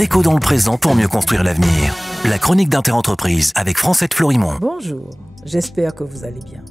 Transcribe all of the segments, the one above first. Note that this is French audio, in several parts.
Déco dans le présent pour mieux construire l'avenir. La chronique d'Interentreprise avec Francette Florimont. Bonjour, j'espère que vous allez bien.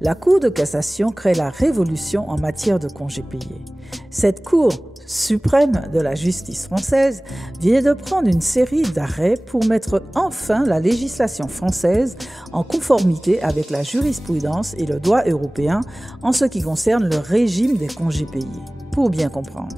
La Cour de cassation crée la révolution en matière de congés payés. Cette Cour suprême de la justice française vient de prendre une série d'arrêts pour mettre enfin la législation française en conformité avec la jurisprudence et le droit européen en ce qui concerne le régime des congés payés. Pour bien comprendre.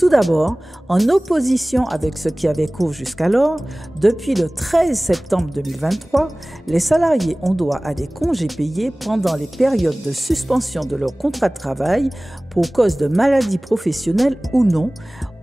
Tout d'abord, en opposition avec ce qui avait cours jusqu'alors, depuis le 13 septembre 2023, les salariés ont droit à des congés payés pendant les périodes de suspension de leur contrat de travail pour cause de maladie professionnelle ou non,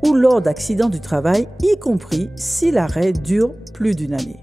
ou lors d'accidents du travail, y compris si l'arrêt dure plus d'une année.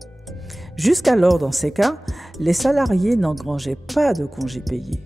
Jusqu'alors, dans ces cas, les salariés n'engrangeaient pas de congés payés.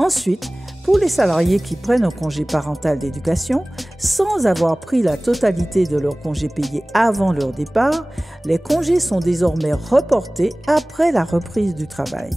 Ensuite, pour les salariés qui prennent un congé parental d'éducation, sans avoir pris la totalité de leur congé payé avant leur départ, les congés sont désormais reportés après la reprise du travail.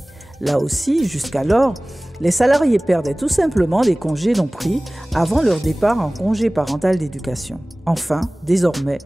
Là aussi, jusqu'alors, les salariés perdaient tout simplement des congés non pris avant leur départ en congé parental d'éducation. Enfin, désormais,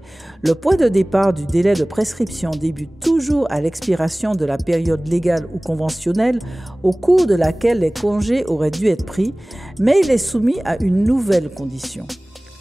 le point de départ du délai de prescription débute toujours à l'expiration de la période légale ou conventionnelle au cours de laquelle les congés auraient dû être pris, mais il est soumis à une nouvelle condition.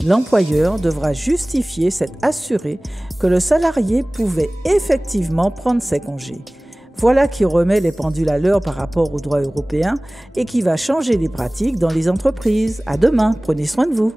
L'employeur devra justifier s'être assuré que le salarié pouvait effectivement prendre ses congés. Voilà qui remet les pendules à l'heure par rapport au droit européen et qui va changer les pratiques dans les entreprises. À demain, prenez soin de vous.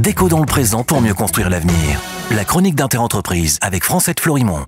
Déco dans le présent pour mieux construire l'avenir. La chronique d'Interentreprise avec Francette Florimont.